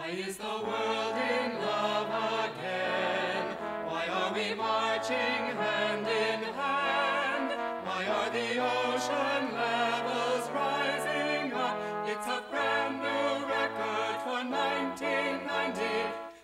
Why is the world in love again? Why are we marching hand in hand? Why are the ocean levels rising up? It's a brand new record for 1990.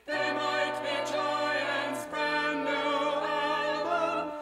They might be giants, brand new album.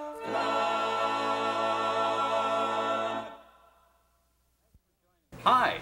Hi,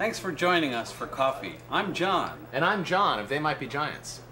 thanks for joining us for coffee. I'm John, And I'm John of They Might Be Giants.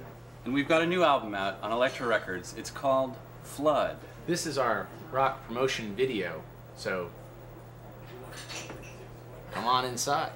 and we've got a new album out on Elektra Records. It's called Flood. This is our rock promotion video, so come on inside.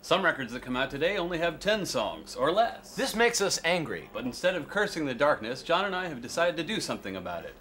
Some records that come out today only have 10 songs or less. This makes us angry. But instead of cursing the darkness, John and I have decided to do something about it.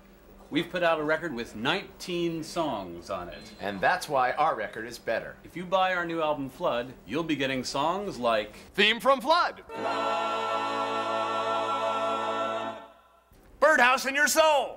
We've put out a record with 19 songs on it. And that's why our record is better. If you buy our new album Flood, you'll be getting songs like Theme from Flood. Birdhouse in your soul.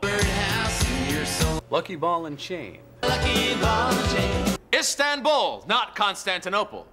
Lucky Ball and Chain, Istanbul, not Constantinople.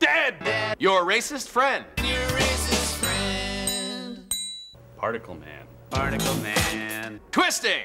Dead. Your racist friend. Particle Man, Particle Man, Twisting.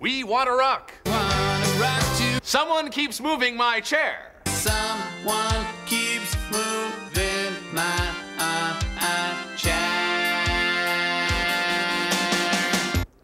We want to rock. Wanna rock too. Someone keeps moving my chair. Someone keeps moving my uh, chair.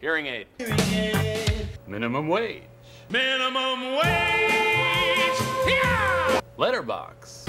Hearing aid. Hearing aid. Minimum Wage, Minimum wage. Yeah. Letterbox,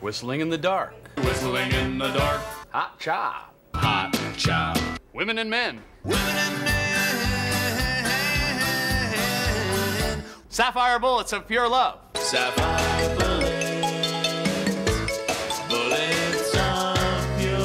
Whistling in the Dark, Whistling in the dark. Hot Cha. Hot Cha. Women and men. Women and men. Sapphire bullets of pure love. Sapphire bullets, bullets of pure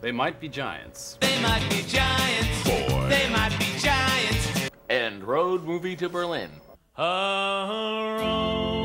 They Might Be Giants, They might be giants. They might be giants. And road movie to Berlin. A road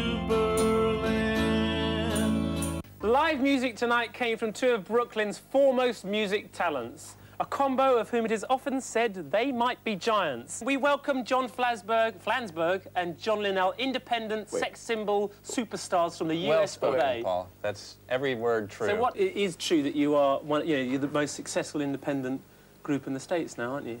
Live music tonight came from two of Brooklyn's foremost music talents, a combo of whom it is often said they might be giants. We welcome John Flasberg, Flansburgh and John Linnell, independent sex symbol superstars from the Well US of spoken. Paul. That's every word true. So what it is true that you are one, you know, you're the most successful independent group in the States now, aren't you?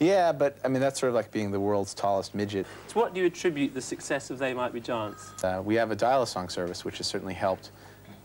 Yeah, but I mean that's sort of like being the world's tallest midget. To what do you attribute the success of They Might Be Giants? Uh, we have a dial-a-song service, which has certainly helped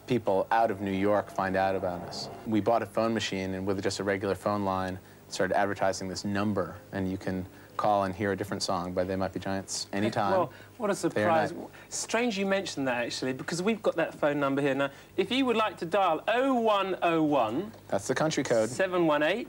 people out of New York find out about us. We bought a phone machine, and with just a regular phone line, started advertising this number, and you can call and hear a different song by They Might Be Giants anytime. Well, what a surprise. Strange you mentioned that, actually, because we've got that phone number here. Now, if you would like to dial 0101 That's the country code. 718,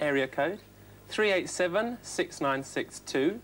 area code, 387 6962,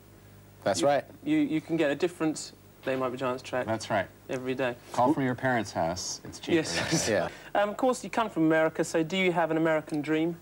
That's right. you, you can get a different They Might Be Giants track That's right. every day. Call from your parents' house. It's cheaper. Yes. Yeah. um, of course, you come from America, so do you have an American dream?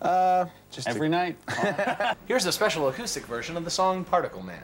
Uh, just to- Every night. Here's a special acoustic version of the song Particle Man.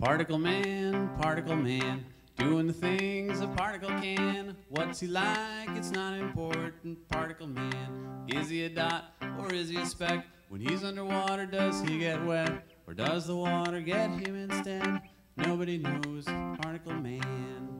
Particle man, particle man, doing the things a particle can. What's he like? It's not important. Particle man, is he a dot or is he a speck? When he's underwater, does he get wet? Or does the water get him instead? Nobody knows. Particle man.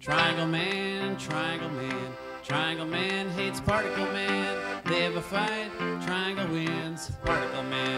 Triangle man, triangle man, triangle man hates particle man. They have a fight, triangle wins, particle man.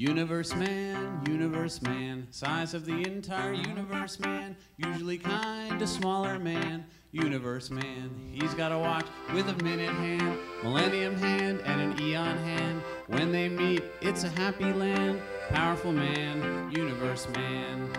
Universe man, universe man, size of the entire universe man, usually kinda smaller man, universe man. He's got a watch with a minute hand, millennium hand, and an eon hand. When they meet, it's a happy land, powerful man, universe man.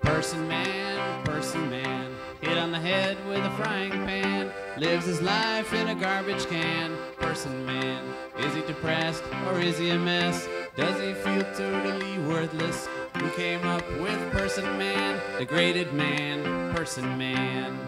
Person man, person man, hit on the head with a frying pan, lives his life in a garbage can. Person man, is he depressed or is he a mess? Does he feel totally worthless? Who came up with person man, degraded man, person man?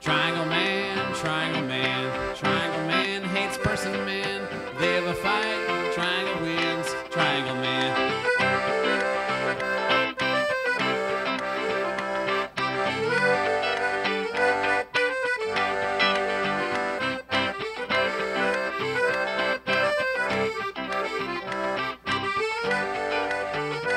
Triangle man, triangle man, triangle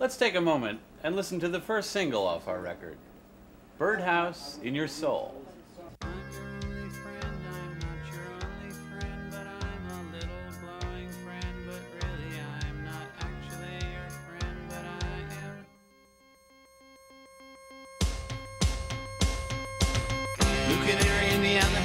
Let's take a moment and listen to the first single off our record Birdhouse in Your Soul.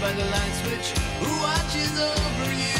By the light switch, who watches over you?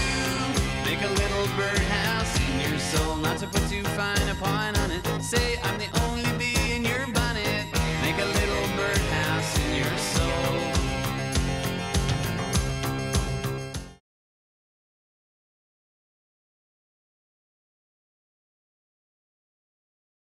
Make a little birdhouse soul, not to put too fine a point on it. Say I'm the only bee